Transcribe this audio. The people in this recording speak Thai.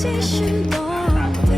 ที่ฉันต้อง